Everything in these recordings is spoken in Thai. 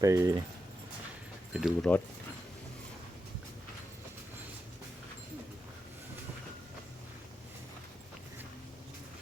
ไป ไปดูรถ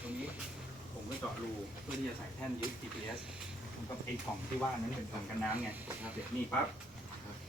ตรงนี้ผมก็เจาะรูเพื่อที่จะใส่แท่นยึด GPS มันก็ไอ้กล่องที่ว่านั้นเป็นกล่องกันน้ำไงครับเดี๋ยวนี่ปั๊บ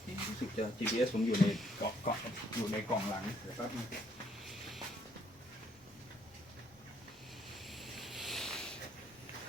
นี่รู้สึกจะ GPS ผมอยู่ในเกาะเกาะอยู่ในกล่องหลังเดี๋ยวแป๊บนึง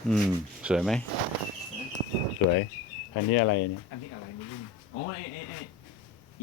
อืม สวยไหม สวย อันนี้อะไรเนี่ยอันนี้อะไรนี่อ๋อไอ้ไอ้ไอ้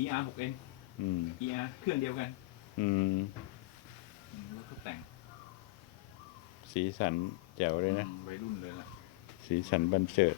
ER 6N อืม ER เครื่องเดียวกันอืม อืมแล้วก็แต่งสีสันแจ๋วเลยนะอืมวัยรุ่นเลยล่ะ สีสันบันเจิด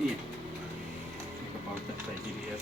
นี่ ในกระเป๋าจะใส่ GPS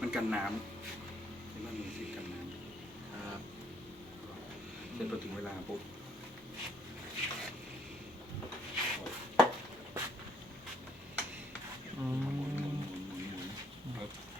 มันกันน้ำเป็นมันมีสีกันน้ำครับเสร็จพอถึงเวลาปุ๊บ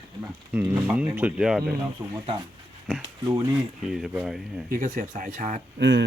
เห็นไหมอืมก็ปรับได้หมสุดยอดเลยเราสูงกว่าต่ำรูนี่ขี่สบายพี่ก็เสียบสายชาร์จ เออ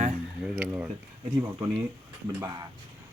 นะอืมไว้ตลอดไอ้ที่บอกตัวนี้เป็นบาร์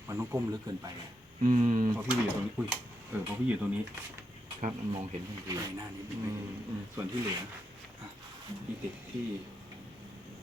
มันต้องก้มลึกเกินไปอะอืมพอพี่อยู่ตรงนี้อุ้ย เออพอพี่อยู่ตรงนี้ครับมันมองเห็นทันทีในหน้านี้อืไม่มเห็นอืมส่วนที่เหลืออะพี่ติดที่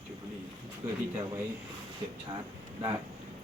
จุดบุหรี่เพื่อที่จะไว้เสียบชาร์จได้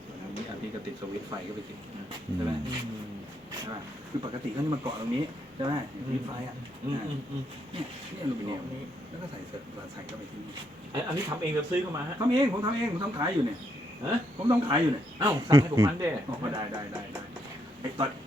ส่วนอันนี้อะพี่ก็ติดสวิตช์ไฟก็ไปติดใช่ไหมอืมใช่ไหมคือปกติเขาจะมาเกาะตรงนี้ใช่ไหมสวิตช์ไฟอะอืมอะอืมอืมเนี่ยนี่อลูมิเนียมแล้วก็ใส่เสร็จใส่เข้าไปที่นี่ไอ้อันนี้ทำเองหรือซื้อเข้ามาฮะ ทำเองผมทำเองผมทำขายอยู่เนี่ยฮะ ผมทำขายอยู่เนี่ยเอ้าสั่งให้ผมพันเด้ อ๋อได้ได้ได้ได้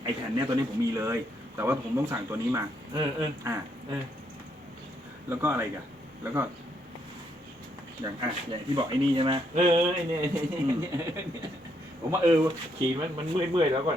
ไอตอนไอแผ่นเนี้ยตัวนี้ผมมีเลย แต่ว่าผมต้องสั่งตัวนี้มา เออเอออ่า เออแล้วก็อะไรอีกันแล้วก็ อย่างอะอย่างที่บอกไอ้นี่ใช่ไหม เออไอ้เนี่ยไอ้เนี่ยไอ้เนี่ยผมว่าเออขี่มันมันเมื่อยเมื่อยแล้วก็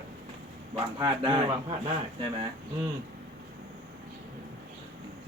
วางพาดได้เออวางพลาดได้ ใช่ไหมอืม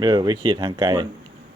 เออไว้ขีดทางไกล ส่วน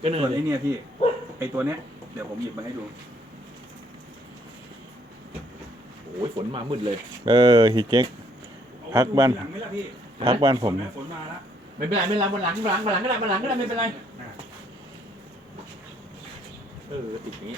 ก็เนิส่วนนไอ้เนี่ยพี่ ไอตัวเนี้ย เดี๋ยวผมหยิบมาให้ดู โอ้ยฝนมามืดเลย เออฮิเจ๊ก พักบ้านหลังไหมล่ะพี่พักบ้านผม ฝนมาแล้วไม่เป็นไรไม่เป็นไรบนหลังบนหลังบนหลังก็ได้บนหลังก็ได้ไม่เป็นไรอะเออติดอย่างนี้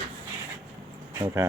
เอาท่า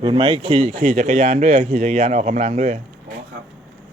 คุณไหมขี่ขี่จักรยานด้วยเหรอขี่จักรยานออกกำลังด้วย อ๋อครับ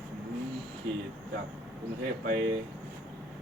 ผมขี่จากกรุงเทพไป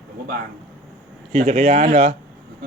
หลวงพระบางขี่จักรยานเหรอ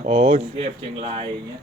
โอ้กรุงเทพเชียงรายอย่างเงี้ย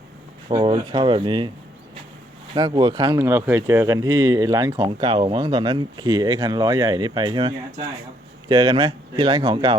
โอ้ชอบแบบนี้ น่ากลัวครั้งหนึ่งเราเคยเจอกันที่ไอ้ร้านของเก่ามั้งตอนนั้นขี่ไอ้คันล้อใหญ่นี่ไปใช่ไหมเนี่ยใช่ครับ เจอกันไหมที่ร้านของเก่า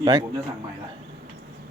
นี่แบงค์ ผมจะสั่งใหม่ละ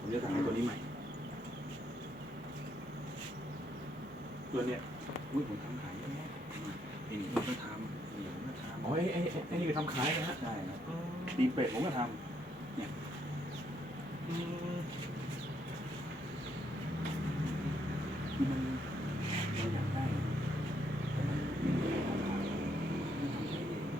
ผมจะสั่งไอ้ตัวนี้ใหม่ตัวเนี้ยอุ้ยผมทำขายเยอะแยะไอ้นี่ผมก็ทำไอ้นี่ผมก็ทำอ๋อไอ้ไอ้ไอ้ไอ้นี่ก็ทำขายนะฮะใช่ครับอืมตีเป็ดผมก็ทอืมำคือมันเราอยากได้แต่มันไม่มีของขาย เ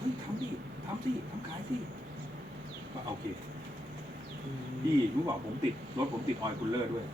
ฮ้ยทำที่ทำที่ทำขายสิก็โอเคพี่รู้บอกผมติด รถผมติดออยล์คูลเลอร์ด้วย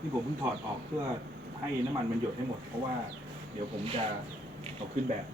นี่ผมเพิ่งถอดออกเพื่อให้น้ำมันมันหยดให้หมด เพราะว่า เดี๋ยวผมจะเอาขึ้นแบบ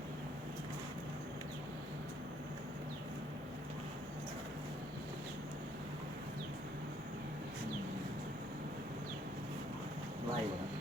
ไล่หมดแล้ว